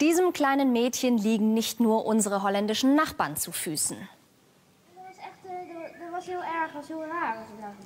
Diesem kleinen Mädchen liegen nicht nur unsere holländischen Nachbarn zu Füßen. Dat was echt, dat was heel erg, er.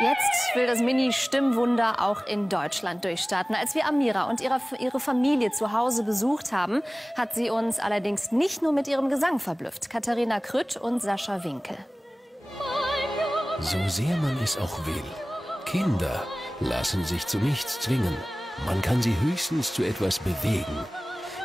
Jetzt will das Mini-Stimmwunder auch in Deutschland durchstarten. Als wir Amira und ihre, ihre Familie zu Hause besucht haben, hat sie uns allerdings nicht nur mit ihrem Gesang verblüfft. Katharina Krütt und Sascha Winkel. So sehr man es auch will. Kinder lassen sich zu nichts zwingen. Man kann sie höchstens zu etwas bewegen.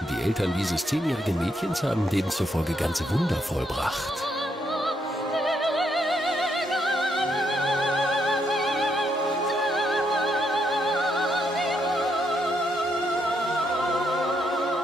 Die Eltern dieses zehnjährigen Mädchens haben demzufolge ganze Wunder vollbracht.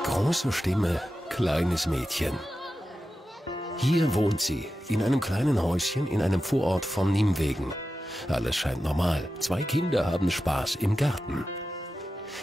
Große Stimme, kleines Mädchen. Hier wohnt sie, in einem kleinen Häuschen in einem Vorort von Nimwegen. Alles scheint normal. Zwei Kinder haben Spaß im Garten.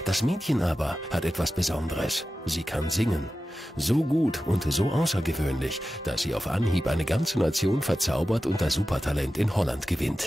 Das Mädchen aber hat etwas Besonderes. Sie kann singen. So gut und so außergewöhnlich, dass sie auf Anhieb eine ganze Nation verzaubert und das Supertalent in Holland gewinnt.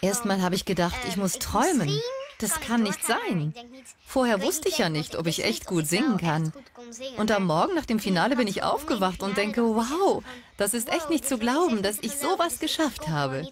Erstmal habe ich gedacht, ich muss träumen. Das kann nicht sein. Vorher wusste ich ja nicht, ob ich echt gut singen kann. Und am Morgen nach dem Finale bin ich aufgewacht und denke, wow, das ist echt nicht zu glauben, dass ich sowas geschafft habe.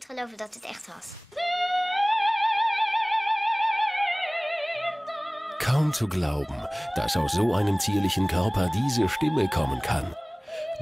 Kaum zu glauben, dass aus so einem zierlichen Körper diese Stimme kommen kann.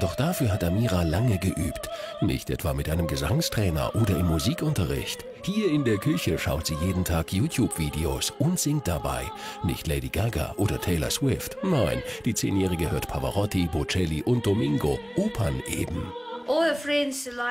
Doch dafür hat Amira lange geübt. Nicht etwa mit einem Gesangstrainer oder im Musikunterricht. Hier in der Küche schaut sie jeden Tag YouTube-Videos und singt dabei. Nicht Lady Gaga oder Taylor Swift. Nein, die Zehnjährige hört Pavarotti, Bocelli und Domingo. Opern eben.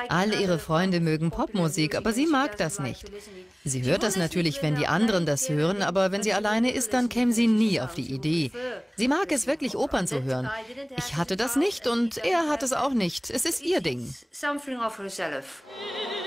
Alle ihre Freunde mögen Popmusik, aber sie mag das nicht. Sie hört das natürlich, wenn die anderen das hören, aber wenn sie alleine ist, dann käme sie nie auf die Idee. Sie mag es wirklich, Opern zu hören. Ich hatte das nicht und er hat es auch nicht. Es ist ihr Ding.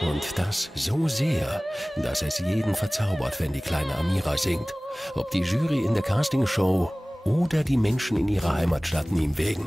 Und das so sehr, dass es jeden verzaubert, wenn die kleine Amira singt. Ob die Jury in der Castingshow oder die Menschen in ihrer Heimatstadt Nimwegen.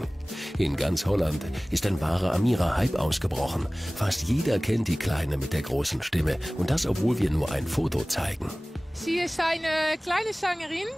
In ganz Holland ist ein wahrer Amira-Hype ausgebrochen. Fast jeder kennt die Kleine mit der großen Stimme. Und das, obwohl wir nur ein Foto zeigen. Sie ist eine kleine Sängerin,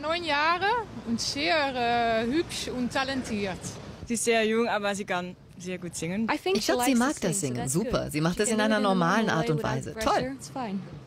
neun Jahre und sehr äh, hübsch und talentiert. Sie ist sehr jung, aber sie kann sehr gut singen. Ich glaube, sie mag das Singen. Super. Sie macht es in einer normalen Art und Weise. Toll.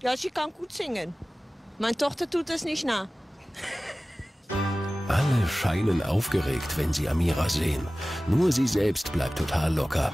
Ja, sie kann gut singen. Meine Tochter tut es nicht nach. Alle scheinen aufgeregt, wenn sie Amira sehen. Nur sie selbst bleibt total locker.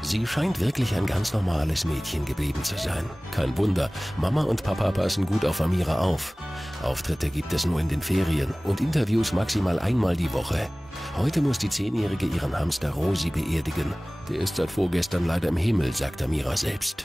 Sie scheint wirklich ein ganz normales Mädchen geblieben zu sein. Kein Wunder, Mama und Papa passen gut auf Amira auf. Auftritte gibt es nur in den Ferien und Interviews maximal einmal die Woche. Heute muss die Zehnjährige ihren Hamster Rosi beerdigen. Der ist seit vorgestern leider im Himmel, sagt Amira selbst.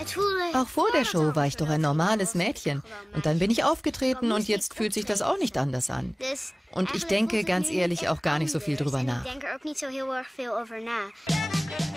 Auch vor der Show war ich doch ein normales Mädchen. Und dann bin ich aufgetreten und jetzt fühlt sich das auch nicht anders an. Und ich denke ganz ehrlich auch gar nicht so viel drüber nach.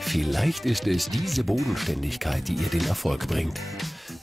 Vielleicht ist es diese Bodenständigkeit, die ihr den Erfolg bringt.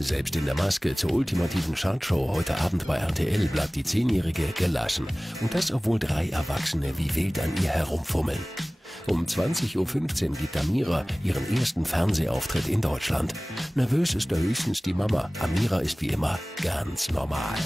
Selbst in der Maske zur ultimativen Chartshow heute Abend bei RTL bleibt die Zehnjährige gelassen. Und das, obwohl drei Erwachsene wie wild an ihr herumfummeln. Um 20.15 Uhr gibt Amira ihren ersten Fernsehauftritt in Deutschland. Nervös ist da höchstens die Mama. Amira ist wie immer ganz normal.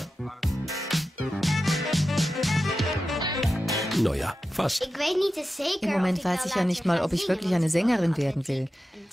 Naja, fast. Im Moment weiß ich ja nicht mal, ob ich wirklich eine Sängerin werden will.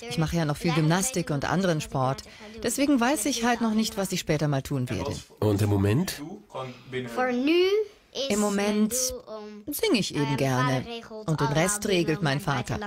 Ich mache ja noch viel Gymnastik und anderen Sport. Deswegen weiß ich halt noch nicht, was ich später mal tun werde. Und im Moment? Im Moment singe ich eben gerne. Und den Rest regelt mein Vater.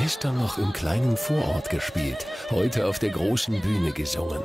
Gestern noch im kleinen Vorort gespielt, heute auf der großen Bühne gesungen.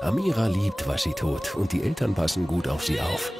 Amira liebt, was sie tut und die Eltern passen gut auf sie auf.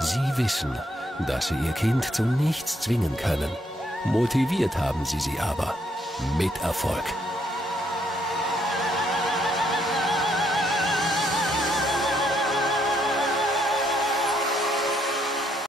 Sie wissen, dass sie ihr Kind zu nichts zwingen können. Motiviert haben sie sie aber. Mit Erfolg.